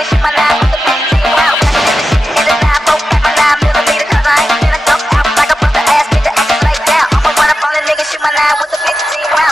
Shoot my line with the 15 round.